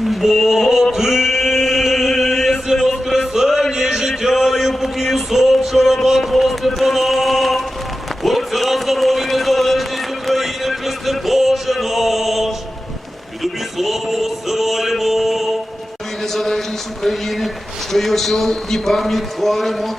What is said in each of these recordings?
Бо ти єси воскресення життя і упокій усопшого раба Твого Степана, Отця здоров'я і незалежність України, Христе Боже наш, і тобі славу посилаємо. і незалежність України, що й сьогодні пам'ять творимо,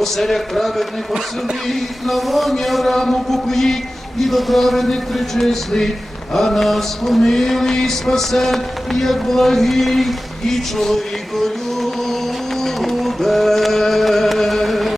оселях праведних оселить, на лоні Аврааму покоїть, і до праведних причислить, а нас помилуй і спасе, як благий і чоловіколюбе.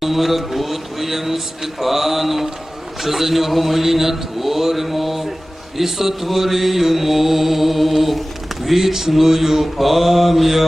Ми рабу Твоєму Степану, що за нього моління творимо, і сотвори йому вічною пам'ять.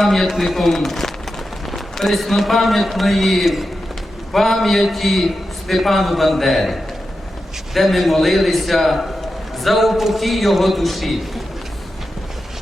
Пам'ятником преснопам'ятної пам'яті Степану Бандери, де ми молилися за упокій його душі.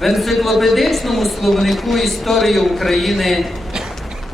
В енциклопедичному словнику історії України,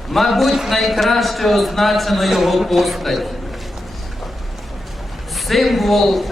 мабуть, найкраще означено його постать. Символ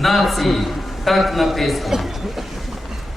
нації, так написано.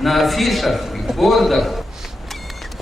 На афішах, бікбордах.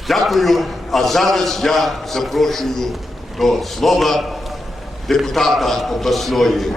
Дякую. А зараз я запрошую до слова депутата обласної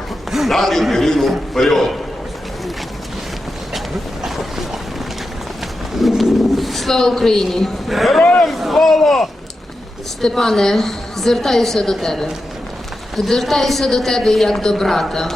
ради Ірину Фаріон. Слава Україні! Героям слава! Степане, звертаюся до тебе. Звертаюся до тебе як до брата.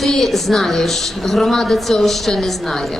Ти знаєш, громада цього ще не знає.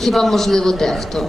Хіба можливо дехто?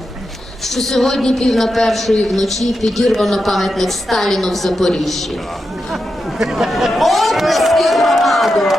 Що сьогодні пів на першої вночі підірвано пам'ятник Сталіну в Запоріжжі. Оплески громаду!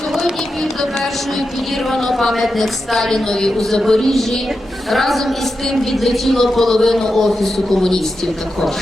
Сьогодні пів до першої підірвано пам'ятник Сталінові у Запоріжжі. Разом із тим відлетіло половину офісу комуністів також.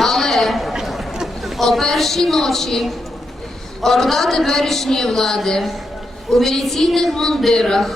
Але о першій ночі орда теперішньої влади у міліційних мундирах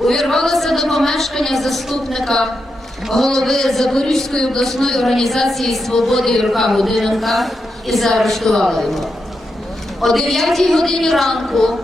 увірвалася до помешкання заступника голови Запорізької обласної організації свободи Юрка Гудиненка і заарештувала його. О 9 годині ранку,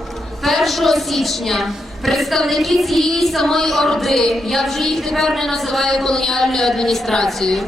1 січня, представники цієї самої Орди, я вже їх тепер не називаю колоніальною адміністрацією,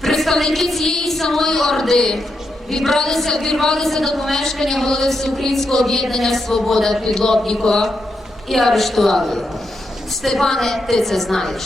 представники цієї самої Орди вібралися, вірвалися до помешкання голови Всеукраїнського об'єднання Свобода Підлобнікова і арештували його. Степане, ти це знаєш.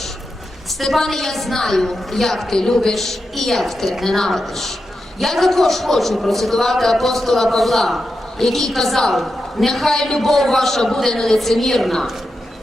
Степане, я знаю, як ти любиш і як ти ненавидиш. Я також хочу процитувати апостола Павла, який казав: нехай любов ваша буде нелицемірна,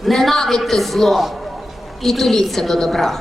ненавидьте зло і туліться до добра.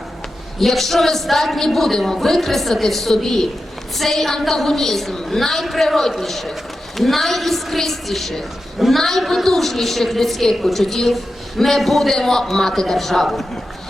Якщо ми здатні будемо викреслити в собі цей антагонізм найприродніших, найіскристіших, найпотужніших людських почуттів, ми будемо мати державу.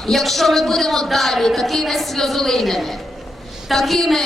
Якщо ми будемо далі такими сльозолинними, такими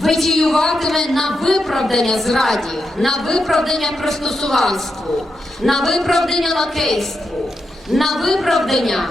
витіюватиме на виправдання зраді, на виправдання пристосуванству, на виправдання лакейству, на виправдання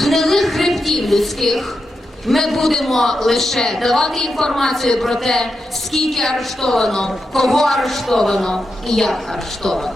гнилих хребтів людських. Ми будемо лише давати інформацію про те, скільки арештовано, кого арештовано і як арештовано.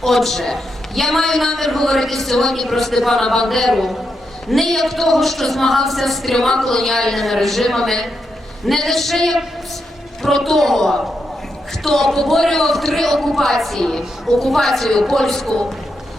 Отже, я маю намір говорити сьогодні про Степана Бандеру не як того, що змагався з трьома колоніальними режимами, не лише як про того, хто поборював три окупації: окупацію польську,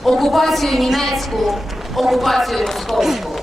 окупацію німецьку, окупацію московську.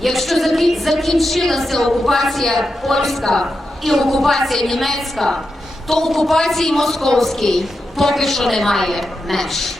Якщо закінчилася окупація польська і окупація німецька, то окупації московській поки що немає меж.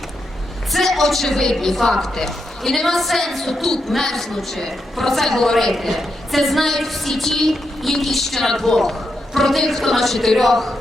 Це очевидні факти. І нема сенсу тут, мерзнучи, про це говорити. Це знають всі ті, які ще на двох. Про тих, хто на чотирьох,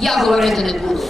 я говорити не буду.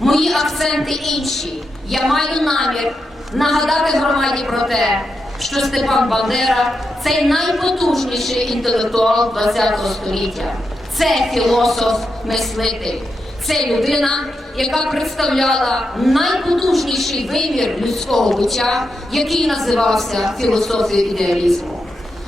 Мої акценти інші. Я маю намір нагадати громаді про те, що Степан Бандера це найпотужніший інтелектуал ХХ століття. Це філософ-мислитель. Це людина, яка представляла найпотужніший вимір людського буття, який називався філософією ідеалізму.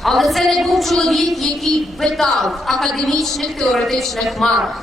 Але це не був чоловік, який витав в академічних теоретичних хмарах.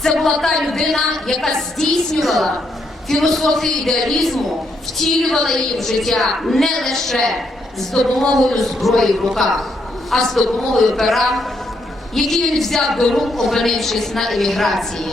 Це була та людина, яка здійснювала філософію ідеалізму, втілювала її в життя не лише з допомогою зброї в руках, а з допомогою пера, який він взяв до рук, опинившись на еміграції.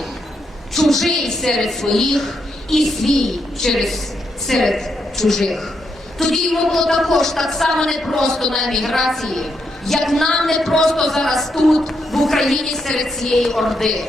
Чужий серед своїх і свій через серед чужих. Тоді йому було також так само непросто на еміграції, як нам не просто зараз тут, в Україні, серед цієї орди.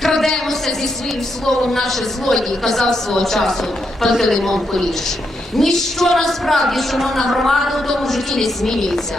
Крадемося зі своїм словом наше злодії, казав свого часу Пантелеймон Поліш. Ніщо насправді, шановна громада, у тому житті не змінюється.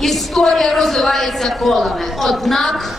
Історія розвивається колами. Однак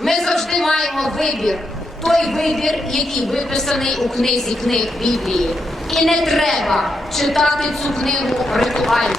ми завжди маємо вибір. Той вибір, який виписаний у книзі книг Біблії. І не треба читати цю книгу ритуально.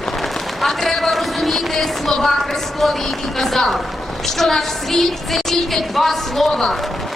А треба розуміти слова Христові, які казав, що наш світ це тільки два слова.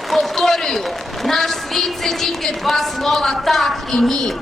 Повторюю, наш світ це тільки два слова так і ні.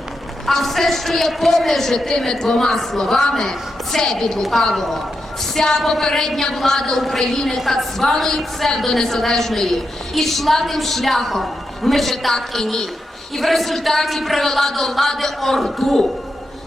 А все, що є поміж тими двома словами, це від лукавого. Вся попередня влада України, так званої псевдонезалежної, ішла тим шляхом. Ми же так і ні. І в результаті привела до влади орду.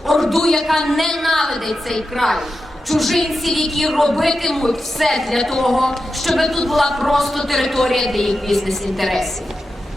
Орду, яка ненавидить цей край. Чужинців, які робитимуть все для того, щоб тут була просто територія для їх бізнес-інтересів.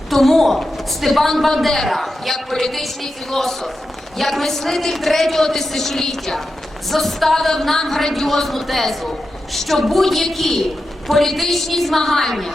Тому Степан Бандера, як політичний філософ, як мислитель третього тисячоліття, зоставив нам грандіозну тезу, що будь-які політичні змагання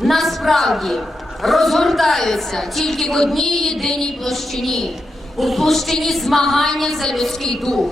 насправді розгортаються тільки в одній єдиній площині, у площині змагання за людський дух,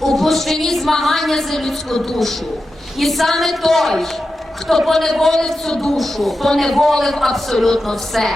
у площині змагання за людську душу. І саме той, хто поневолив цю душу, поневолив абсолютно все.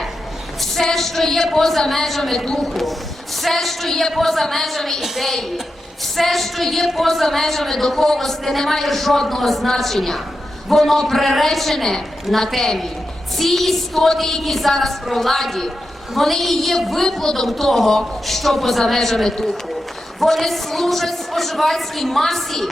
Все, що є поза межами духу, все, що є поза межами ідеї, все, що є поза межами духовності, не має жодного значення. Воно приречене на темі. Ці істоти, які зараз при владі, вони і є виплодом того, що поза межами духу. Вони служать споживацькій масі,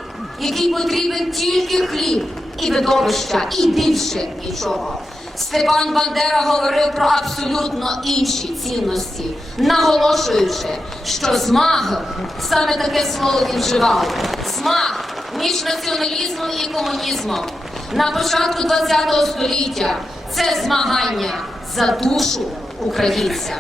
якій потрібен тільки хліб і видовища, і більше нічого. Степан Бандера говорив про абсолютно інші цінності, наголошуючи, що змаг саме таке слово він вживав. Змаг між націоналізмом і комунізмом на початку ХХ століття це змагання за душу українця.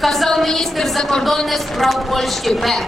Казав міністр закордонних справ Польщі Бек,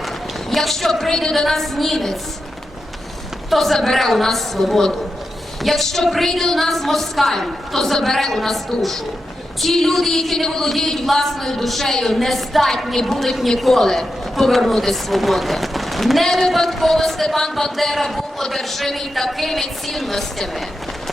якщо прийде до нас німець, то забере у нас свободу. Якщо прийде у нас москаль, то забере у нас душу. Ті люди, які не володіють власною душею, не здатні будуть ніколи повернути свободи. Не випадково Степан Бандера був одержимий такими цінностями,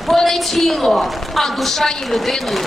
бо не тіло, а душа є людиною.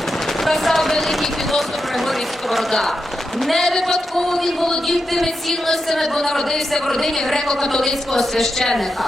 Казав великий філософ Григорій Сковорода. Не випадково він володів тими цінностями, бо народився в родині греко-католицького священника.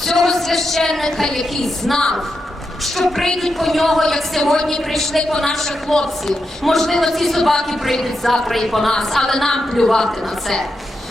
Цього священника, який знав, що прийдуть по нього, як сьогодні прийшли по наших хлопців. Можливо, ці собаки прийдуть завтра і по нас, але нам плювати на це.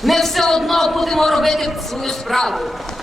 Ми все одно будемо робити свою справу.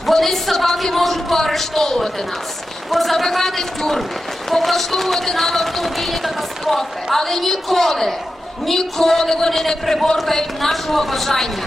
Вони собаки можуть поарештовувати нас, позабігати в тюрми, повлаштовувати нам автомобільні катастрофи, але ніколи, ніколи вони не приборкають нашого бажання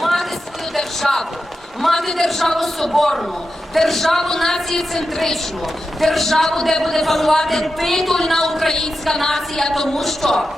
мати свою державу, мати державу соборну, державу націєцентричну, державу, де буде панувати титульна українська нація, тому що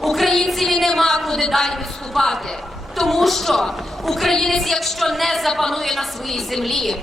українцеві нема куди далі відступати. Тому що українець, якщо не запанує на своїй землі,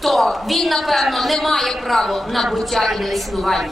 то він, напевно, не має права на буття і на існування.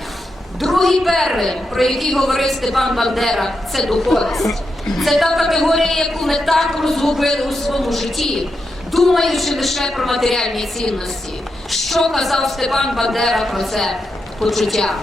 Другий первин, про який говорив Степан Бандера, це духовність. Це та категорія, яку ми так розгубили у своєму житті, думаючи лише про матеріальні цінності. Що казав Степан Бандера про це почуття?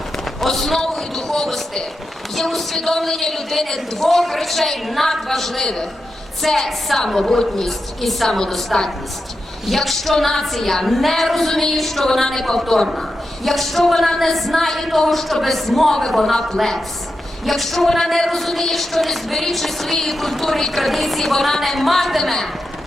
Основою духовості є усвідомлення людини двох речей надважливих: це самобутність і самодостатність. Якщо нація не розуміє, що вона неповторна, якщо вона не знає того, що без мови вона плекс, якщо вона не розуміє, що не зберігши своєї культури і традиції, вона не матиме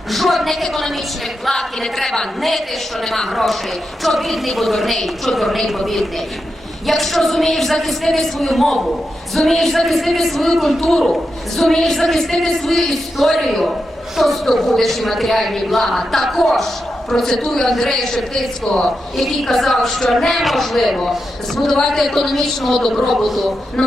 жодних економічних благ і не треба нити, що нема грошей, що бідний, бо дурний, що дурний, бо бідний. Якщо зумієш захистити свою мову, зумієш захистити свою культуру, зумієш захистити свою історію, то здобудеш і матеріальні блага. Також процитую Андрея Шептицького, який казав, що неможливо збудувати економічного добробуту на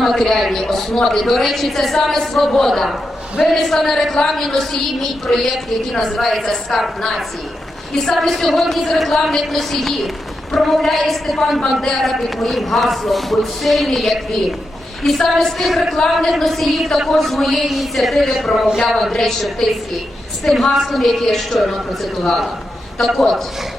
матеріальній основі. До речі, це саме свобода. Винесла на рекламні носії мій проєкт, який називається Скарб нації. І саме сьогодні з рекламних носіїв промовляє Степан Бандера під моїм гаслом Будь сильний, як він. І саме з тих рекламних носіїв також з моєї ініціативи промовляв Андрей Шептицький з тим гаслом, яке я щойно процитувала. Так от,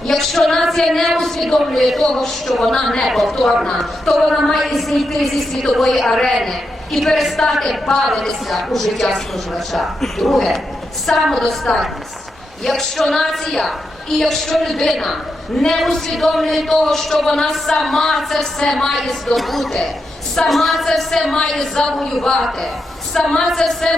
якщо нація не усвідомлює того, що вона неповторна, то вона має зійти зі світової арени і перестати бавитися у життя споживача. Друге самодостатність. Якщо нація і якщо людина не усвідомлює того, що вона сама це все має здобути, сама це все має завоювати, сама це все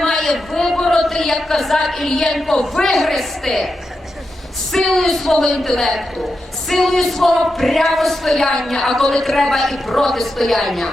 має вибороти, як казав Ільєнко, вигризти силою свого інтелекту, силою свого прямостояння, а коли треба і протистояння,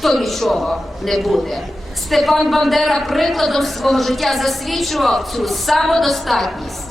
то нічого не буде. Степан Бандера прикладом свого життя засвідчував цю самодостатність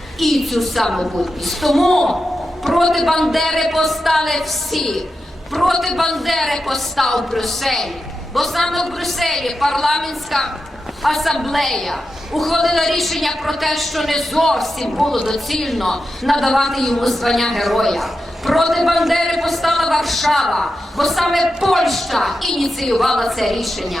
і цю самобутність. Тому проти Бандери постали всі. Проти Бандери постав Брюссель. Бо саме в Брюсселі парламентська асамблея ухвалила рішення про те, що не зовсім було доцільно надавати йому звання героя. Проти Бандери постала Варшава, бо саме Польща ініціювала це рішення.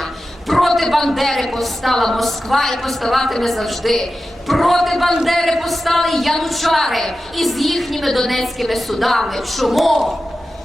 Проти Бандери постала Москва і поставатиме завжди. Проти Бандери постали янучари із їхніми донецькими судами. Чому?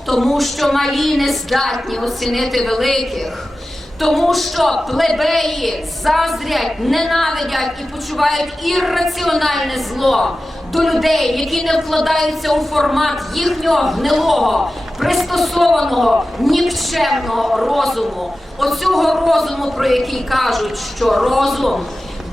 Тому що малі не здатні оцінити великих. Тому що плебеї заздрять, ненавидять і почувають ірраціональне зло до людей, які не вкладаються у формат їхнього гнилого, пристосованого, нікчемного розуму. Оцього розуму, про який кажуть, що розум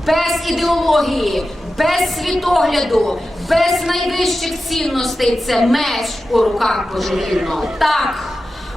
без ідеології, без світогляду, без найвищих цінностей це меч у руках божевільного. Так.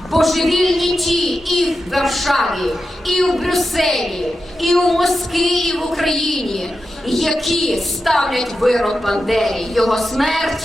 Божевільні ті і в Варшаві, і в Брюсселі, і у Москві, і в Україні, які ставлять вирок Бандері. Його смерть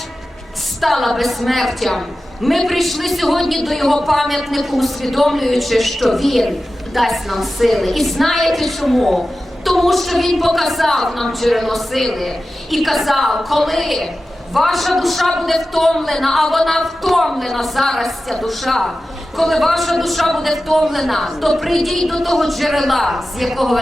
стала безсмертям. Ми прийшли сьогодні до його пам'ятнику, усвідомлюючи, що він дасть нам сили. І знаєте чому? Тому що він показав нам джерело сили і казав, коли ваша душа буде втомлена, а вона втомлена зараз ця душа. Коли ваша душа буде втомлена, то прийдіть до того джерела, з якого ви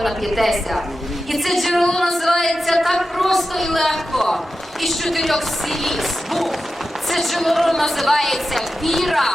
нап'єтеся. І це джерело називається так просто і легко. Із чотирьох сліз. Бух. Це джерело називається віра.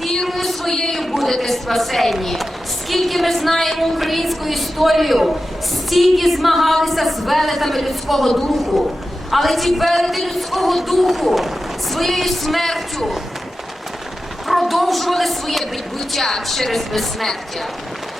Вірою своєю будете спасені. Скільки ми знаємо українську історію, стільки змагалися з велетами людського духу. Але ті велети людського духу своєю смертю продовжували своє буття через безсмертя.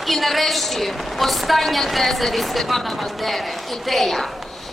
І нарешті остання теза від Степана Бандери ідея.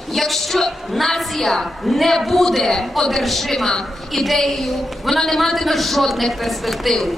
Якщо нація не буде одержима ідеєю, вона не матиме жодних перспектив.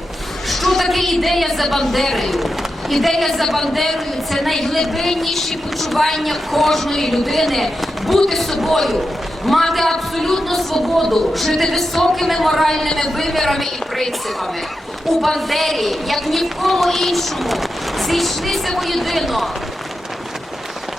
Що таке ідея за Бандерою? Ідея за Бандерою це найглибинніші почування кожної людини бути собою, мати абсолютну свободу, жити високими моральними вимірами і принципами. У Бандері, як ні в кому іншому, зійшлися воєдино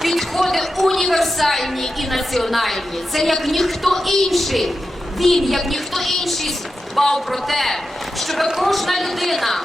підходи універсальні і національні. Це як ніхто інший. Він, як ніхто інший, дбав про те, щоб кожна людина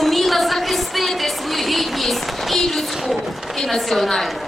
уміла захистити свою гідність і людську, і національну.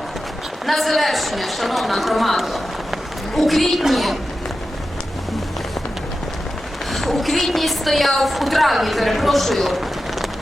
На завершення, шановна громада, у квітні. У квітні стояв у травні, перепрошую.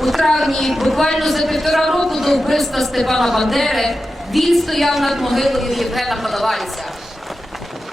У травні, буквально за півтора року до вбивства Степана Бандери, він стояв над могилою Євгена Коновальця.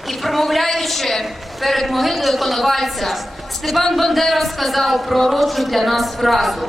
І промовляючи перед могилою Коновальця, Степан Бандера сказав пророчу для нас фразу: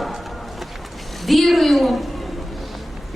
вірою,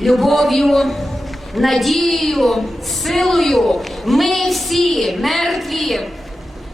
любов'ю, надією, силою ми всі мертві,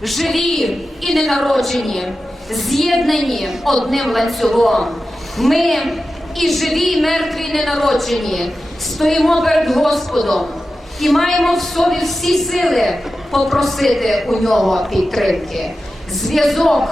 живі і ненароджені, з'єднані одним ланцюгом. Ми і живі, і мертві, і ненароджені, стоїмо перед Господом і маємо в собі всі сили попросити у нього підтримки. Зв'язок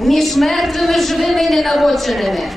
між мертвими, живими і ненародженими.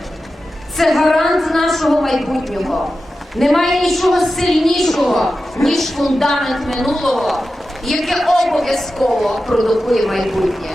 Це гарант нашого майбутнього. Немає нічого сильнішого, ніж фундамент минулого, яке обов'язково продукує майбутнє.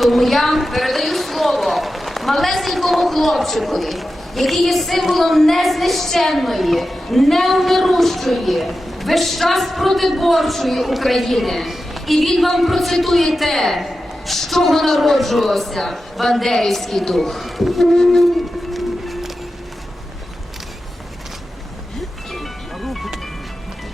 Тому я передаю слово малесенькому хлопчикові, який є символом незнищенної, неумирущої, весь час протиборчої України. І він вам процитує те, з чого народжувався Бандерівський дух.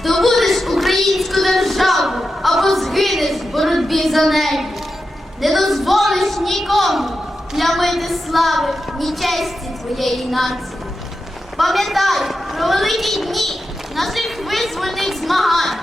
Здобудеш українську державу або згинеш в боротьбі за неї. Не дозволиш нікому плямити слави ні честі твоєї нації. Пам'ятай про великі дні наших визвольних змагань.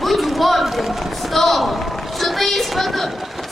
Будь гордим з того, що ти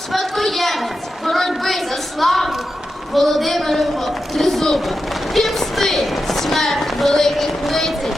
спадкоємець боротьби за славу Володимирового Тризуба. І мсти смерть великих лицарів.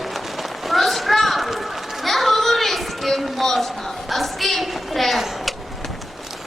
Про справу не говори з ким можна, а з ким треба.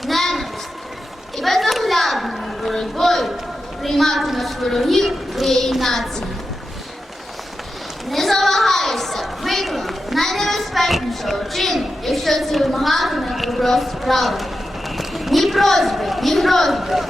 Ненависть і безоглядною прийматимеш ворогів твоєї нації. Не завагайся виконати найнебезпечнішого чину, якщо це вимагатиме добро справи. Ні просьби, ні грозби,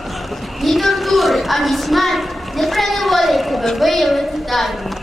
ні тортури, ані смерть не приневолять тебе виявити тайну.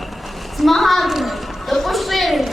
Змагатимуть до поширення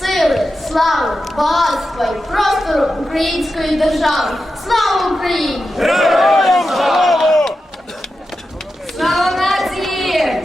сили, слави, багатства і простору української держави. Слава Україні! Слава нації!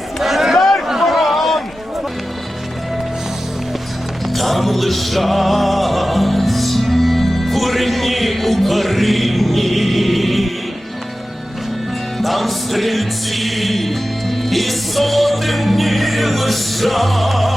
Там лежать курені у корінні, там стрільці і не лежать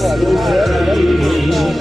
Продовжуєте співати жалібні пісні,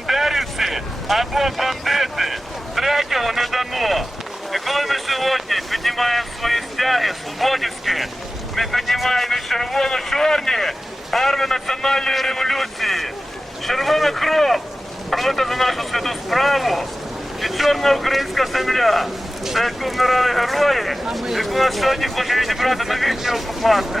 українська земля, за яку вмирали герої, яку нас сьогодні хоче відібрати новітні окупанти.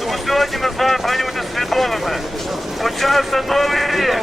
Тому сьогодні ми з вами повинні бути свідомими. Почався новий рік.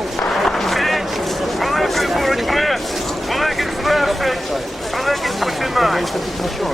Рік великої боротьби, великих звершень, великих починань.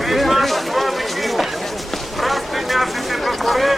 Від нас з вами діл. Раз прийнявши ці прапори,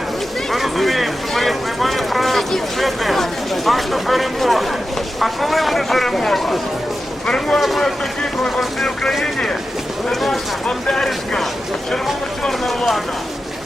ми розуміємо, що ми не маємо права жити аж до перемоги. А коли буде перемога? Перемога буде тоді, по всій Україні це наша бандерівська, червоно-чорна влада.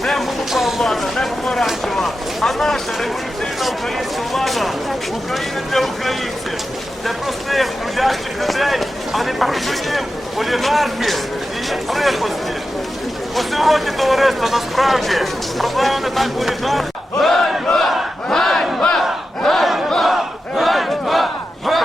Не голуба влада, не помаранчева, а наша революційна українська влада України для українців, для простих трудящих людей, а не буржуїв, олігархів і їх прихвостів. Бо сьогодні товариство насправді проблема не так в олігархах.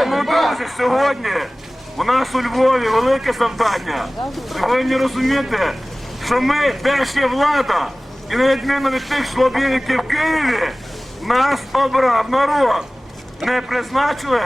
Тому, сьогодні у нас у Львові велике завдання. Ви повинні розуміти, що ми теж є влада. І на відміну від тих шлобів, які в Києві, нас обрав народ. Не призначили,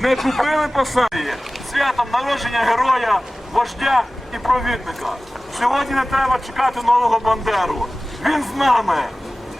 не купили посаді святом народження героя, вождя і провідника. Сьогодні не треба чекати нового Бандеру. Він з нами,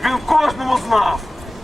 він кожному з нас.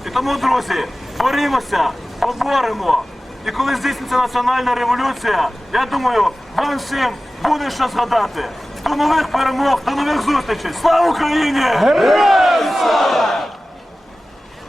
І тому, друзі, борімося, поборемо. І коли здійсниться національна революція, я думаю, вам всім буде що згадати. До нових перемог, до нових зустрічей. Слава Україні!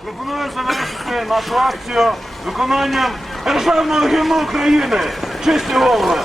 Пропоную завершити нашу акцію виконанням державного гімну України. Чисті голови!